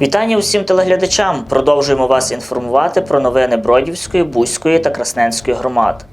Вітання усім телеглядачам. Продовжуємо вас інформувати про новини Бродівської, Бузької та Красненської громад.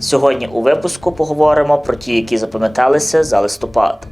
Сьогодні у випуску поговоримо про ті, які запам'яталися за листопад.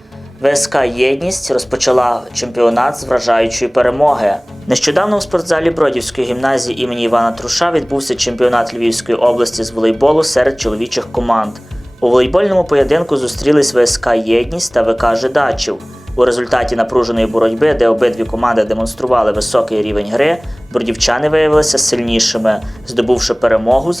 ВСК Єдність розпочала чемпіонат з вражаючої перемоги. Нещодавно у спортзалі Бродівської гімназії імені Івана Труша відбувся чемпіонат Львівської області з волейболу серед чоловічих команд. У волейбольному поєдинку зустрілись ВСК Єдність та ВК Жидачів. У результаті напруженої боротьби, де обидві команди демонстрували високий рівень гри, бродівчани виявилися сильнішими, здобувши перемогу з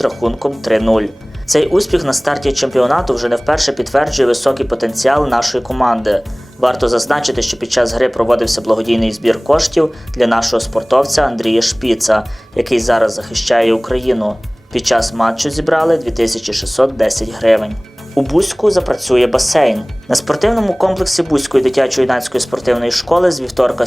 рахунком 3-0. Цей успіх на старті чемпіонату вже не вперше підтверджує високий потенціал нашої команди. Варто зазначити, що під час гри проводився благодійний збір коштів для нашого спортовця Андрія Шпіца, який зараз захищає Україну. Під час матчу зібрали 2610 гривень. У Бузьку запрацює басейн. На спортивному комплексі Бузької дитячо-юнацької спортивної школи з вівторка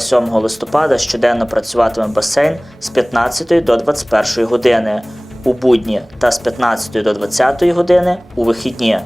7 листопада щоденно працюватиме басейн з 15 до 21 години у будні та з 15 до 20 години у вихідні.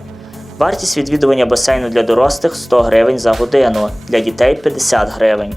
Вартість відвідування басейну для дорослих 100 гривень за годину, для дітей 50 гривень.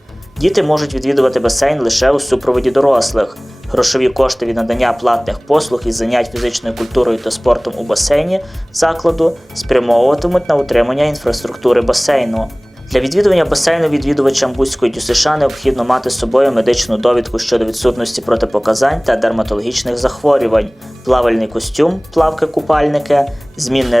Діти можуть відвідувати басейн лише у супроводі дорослих. Грошові кошти від надання платних послуг із занять фізичною культурою та спортом у басейні закладу спрямовуватимуть на утримання інфраструктури басейну. Для відвідування басейну відвідувачам Бузької ДЮСШ необхідно мати з собою медичну довідку щодо відсутності протипоказань та дерматологічних захворювань, плавальний костюм, плавки-купальники, змінне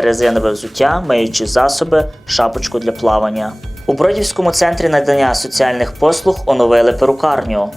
резинове взуття, миючі засоби, шапочку для плавання. У Бродівському центрі надання соціальних послуг оновили перукарню.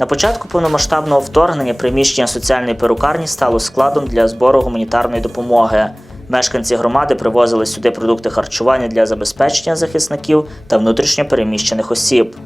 На початку повномасштабного вторгнення приміщення соціальної перукарні стало складом для збору гуманітарної допомоги. Мешканці громади привозили сюди продукти харчування для забезпечення захисників та внутрішньо переміщених осіб.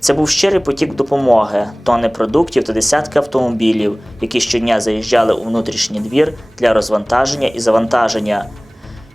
Це був щирий потік допомоги, тонни продуктів та десятки автомобілів, які щодня заїжджали у внутрішній двір для розвантаження і завантаження.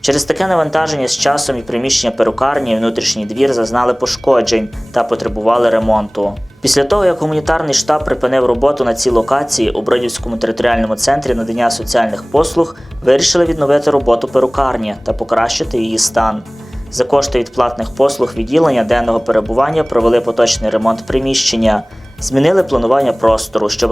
Через таке навантаження з часом і приміщення перукарні і внутрішній двір зазнали пошкоджень та потребували ремонту. Після того, як гуманітарний штаб припинив роботу на цій локації у Бродівському територіальному центрі надання соціальних послуг, вирішили відновити роботу перукарні та покращити її стан. За кошти від платних послуг відділення денного перебування провели поточний ремонт приміщення, змінили планування простору, щоб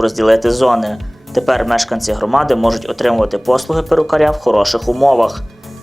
розділити зони. Тепер мешканці громади можуть отримувати послуги перукаря в хороших умовах.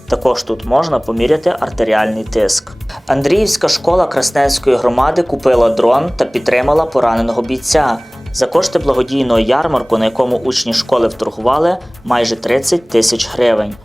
Також тут можна поміряти артеріальний тиск. Андріївська школа Красненської громади купила дрон та підтримала пораненого бійця. За кошти благодійного ярмарку, на якому учні школи вторгували майже 30 тисяч гривень.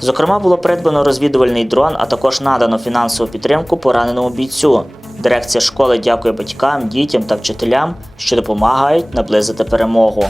Зокрема, було придбано розвідувальний дрон, а також надано фінансову підтримку пораненому бійцю. Дирекція школи дякує батькам, дітям та вчителям, що допомагають наблизити перемогу.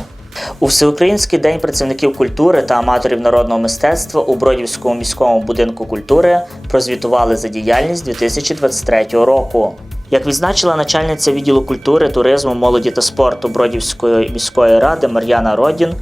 У Всеукраїнський день працівників культури та аматорів народного мистецтва у Бродівському міському будинку культури прозвітували за діяльність 2023 року. Як відзначила начальниця відділу культури, туризму, молоді та спорту Бродівської міської ради Мар'яна Родін,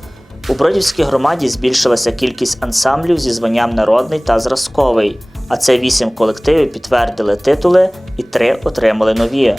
у Бродівській громаді збільшилася кількість ансамблів зі званням народний та зразковий, а це вісім колективів підтвердили титули і три отримали нові.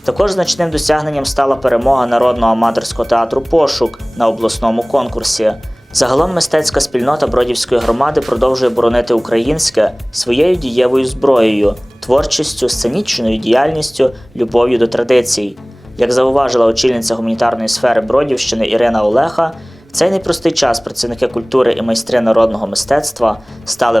Також значним досягненням стала перемога народного аматорського театру Пошук на обласному конкурсі. Загалом мистецька спільнота Бродівської громади продовжує боронити українське своєю дієвою зброєю, творчістю, сценічною діяльністю, любов'ю до традицій. Як зауважила очільниця гуманітарної сфери Бродівщини Ірина Олеха, в цей непростий час працівники культури і майстри народного мистецтва стали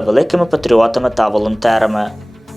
великими патріотами та волонтерами.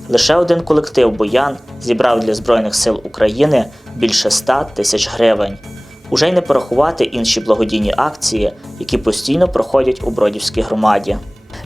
Лише один колектив Боян зібрав для Збройних сил України більше 100 тисяч гривень. Уже й не порахувати інші благодійні акції, які постійно проходять у Бродівській громаді.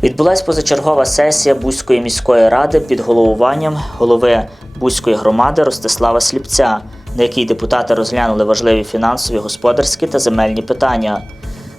Відбулась позачергова сесія Бузької міської ради під головуванням голови Бузької громади Ростислава Сліпця, на якій депутати розглянули важливі фінансові, господарські та земельні питання.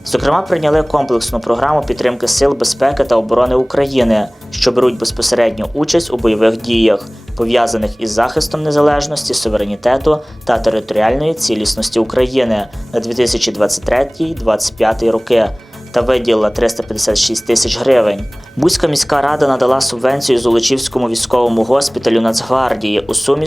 Зокрема, прийняли комплексну програму підтримки сил безпеки та оборони України, що беруть безпосередню участь у бойових діях, пов'язаних із захистом незалежності, суверенітету та територіальної цілісності України на 2023-2025 роки. Та виділила 356 тисяч гривень. Бузька міська рада надала субвенцію Золочівському військовому госпіталю Нацгвардії у сумі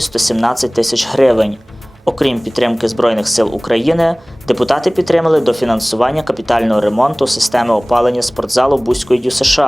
117 тисяч гривень. Окрім підтримки Збройних сил України, депутати підтримали дофінансування капітального ремонту системи опалення спортзалу Бузької ДЮСШ,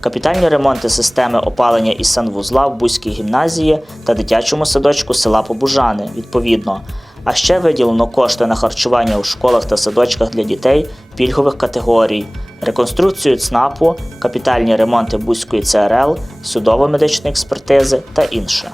капітальні ремонти системи опалення і санвузла в Бузькій гімназії та дитячому садочку села Побужани, відповідно, А ще виділено кошти на харчування у школах та садочках для дітей пільгових категорій, реконструкцію ЦНАПу, капітальні ремонти Бузької ЦРЛ, судово-медичної експертизи та інше.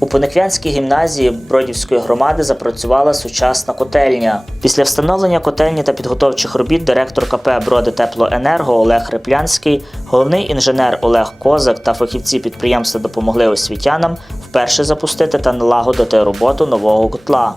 У Пониквянській гімназії Бродівської громади запрацювала сучасна котельня. Після встановлення котельні та підготовчих робіт директор КП Броди Теплоенерго Олег Реплянський, головний інженер Олег Козак та фахівці підприємства допомогли освітянам вперше запустити та налагодити роботу нового котла.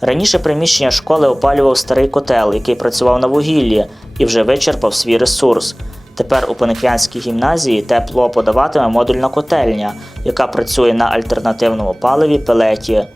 Раніше приміщення школи опалював старий котел, який працював на вугіллі і вже вичерпав свій ресурс. Тепер у Пониквянській гімназії тепло подаватиме модульна котельня, яка працює на альтернативному паливі пелеті.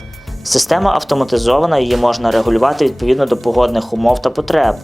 Система автоматизована, її можна регулювати відповідно до погодних умов та потреб.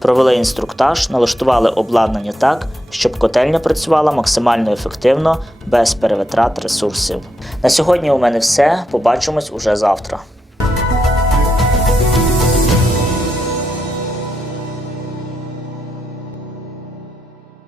Провели інструктаж, налаштували обладнання так, щоб котельня працювала максимально ефективно, без перевитрат ресурсів. На сьогодні у мене все. Побачимось уже завтра.